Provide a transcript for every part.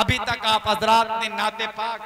अभी तक आप हजरात ने नाते पाक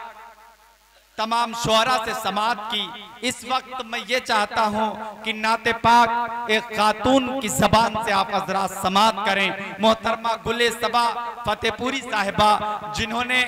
तमाम शोरा से समाप्त की। इस वक्त मैं ये चाहता हूँ कि नाते पाक एक खातून की जबान से आप हजरात समाप्त करें। मोहतरमा गुले सबा फतेहपुरी साहिबा, जिन्होंने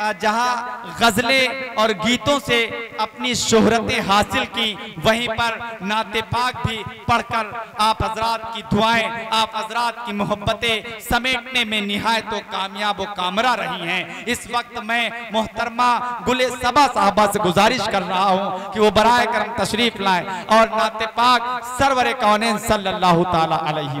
जहाँ गजलें और गीतों से अपनी शोहरतें हासिल की, वहीं पर नाते पाक भी पढ़कर आप हजरात की दुआएँ, आप हजरात की मोहब्बतें समेटने में निहायत तो कामयाब कामरा रही हैं। इस वक्त मैं मोहतरमा गुले सबा साहबा से गुजारिश कर रहा हूँ कि वो बराए करम तशरीफ़ लाए और नाते पाक सरवर कौन सल्लल्लाहु अलैहि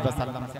वसल्लम से।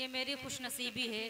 ये मेरी खुशनसीबी है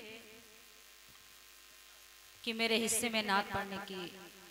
कि मेरे हिस्से में नात पढ़ने की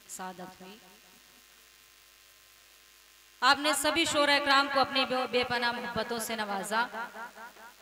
सादत हुई। आपने सभी शोर इकराम को अपनी बेपना मोहब्बतों से नवाजा।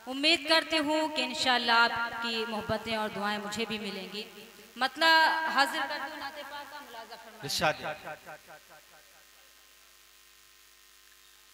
उम्मीद करती हूँ कि इन आपकी मोहब्बतें और दुआएँ मुझे भी मिलेंगी। मतलब हाजिर कर दूँ नाते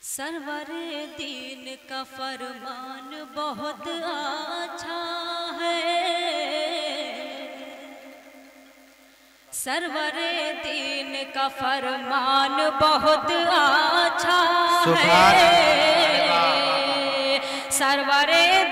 सरवर दीन का फरमान बहुत अच्छा है। सरवर दीन का फरमान बहुत अच्छा है। सरवरे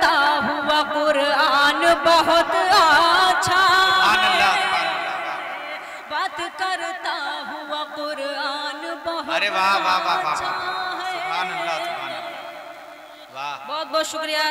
करता हुआ कुरान बहुत अच्छा है। बात करता हुआ कुरान बहुत अरे वाह वाह वाह वाह सुभान अल्लाह सुभान वाह। बहुत बहुत शुक्रिया।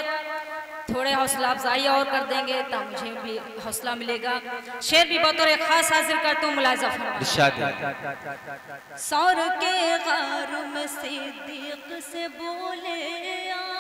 थोड़े हौसला अफजाई और कर देंगे तो मुझे भी हौसला मिलेगा। शेर भी बतौर खास हाजिर करता हूँ मुलाजा सौर के गार में सिद्दीक से बोले आका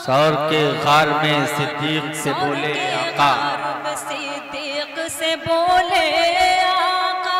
सौर के गार में सिद्दीक से बोले आका। सिद्दीक से बोले आका।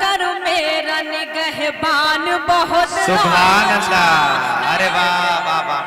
कर मेरा निगहबान बहुत सुभान अल्लाह अरे वाह वाह वाह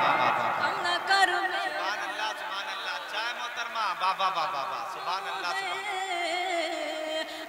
न कर सुभान अल्लाह सुभान अल्लाह जय मोहतरमा। वाह वाह वाह वाह सुभान अल्लाह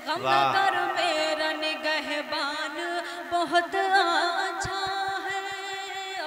हम न कर मेरा निगहबान बहुत अच्छा है।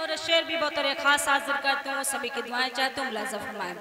और शेर भी बहुत खास हाजिर करते हूँ। सभी की दुआएँ चाहते हूँ मुलाजा फरमाए।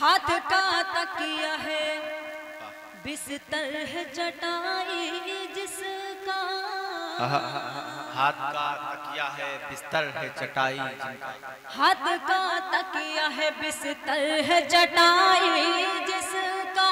हाथ का तकिया है। बिस्तर है चटाई जिसका हाथ का तकिया है बिस्तर है चटाई हाथ का तकिया है बिस्तर है चटाई जिसका।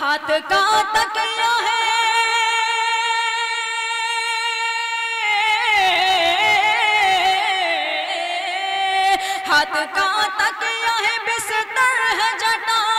हाथ का तकिया है हाथ का तकिया है बिस्तर है जटाई।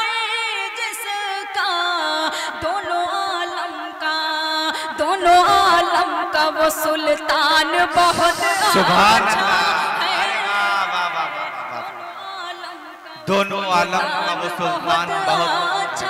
आलम का वो सुल्तान बहुत सुभान दोनों आलम का वो सुल्तान बहुत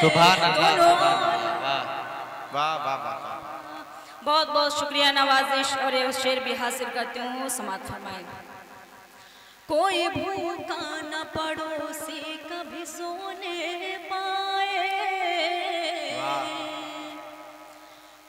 सुभान बहुत बहुत शुक्रिया नवाजिश और ये शेर भी हासिल करती हूँ समात फरमाए कोई भूखा न पड़ोसी कभी सोने पाए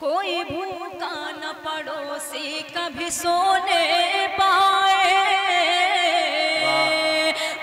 कोई भूखा न पड़ोसी कभी सोने पाए।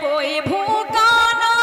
कोई भूखा न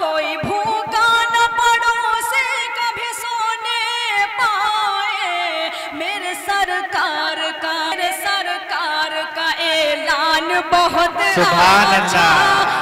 कोई भूखा न पड़ोसी कभी सोने पाए। मेरे सरकार का मेरे सरकार का ऐलान बहुत सुभान अल्लाह।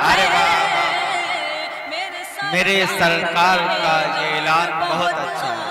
मेरे सरकार का ये ऐलान बहुत अच्छा है।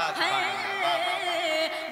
अच्छा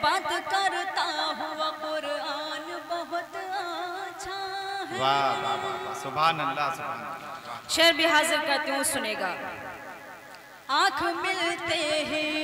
बात करता हुआ कुरान बहुत अच्छा है। वाह वाह वाह सुभान अल्लाह सुभान शेर भी हाजिर करती हूँ सुनेगा। आँख मिलते हैं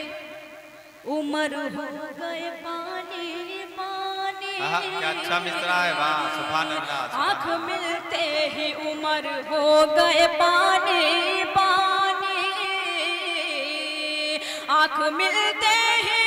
उम्र हो गए पानी अच्छा मिसरा है, वाह सुभान अल्लाह आँख मिलते ही उम्र हो गए पानी पानी। आँख मिलते ही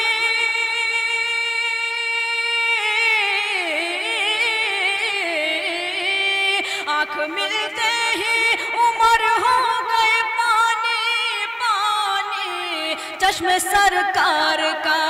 आँख मिलते ही उम्र हो गए पानी पानी। चश्मे सरकार का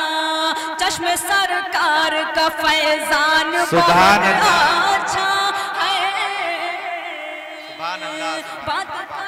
चश्मे सरकार का फैजान सुभान अल्लाह। अच्छा है। सुभान अल्लाह बात करता।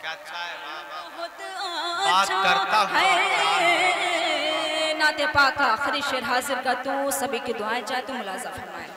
क्या अच्छा है बहुत बात अच्छा करता है। नाते पाक आखिरी शेर हाजिर का तू सभी की दुआएँ चाहती हूँ मुलाजा फरमाए।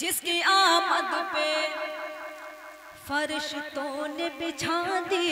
जिसकी आमद पे फरिश्तों ने बिछा दी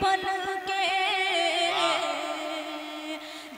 पल के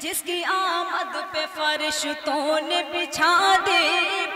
जिसकी आमद पे फरिश्तों ने बिछा दी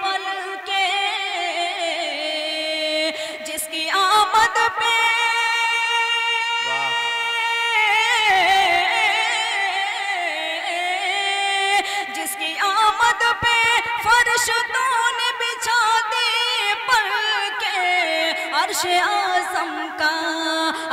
अर्श आज़म का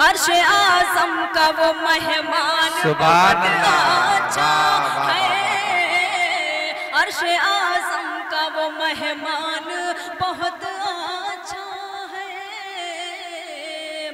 अर्श आज़म का वो मेहमान अल्लाह। अच्छा है। अर्श आज़म का वो मेहमान बहुत अच्छा है।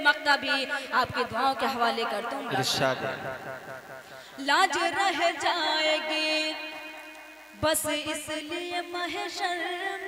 मक्ता भी आपकी दुआओं के हवाले करता हूँ लाज रह जाएगी। बस इसलिए महशर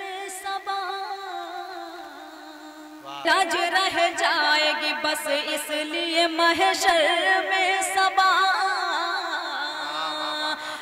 लाज रह जाएगी बस इसलिए महेशर में सबा।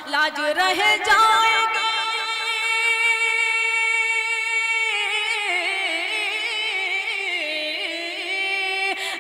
लाज रह जाएगी।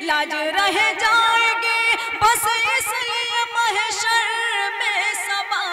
लाज रह जाएगी बस इसलिए महशर में सबा।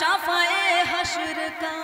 शाफाए हशर का,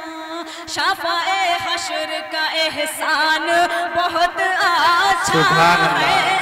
शाफाए हशर का एहसान बहुत अच्छा है।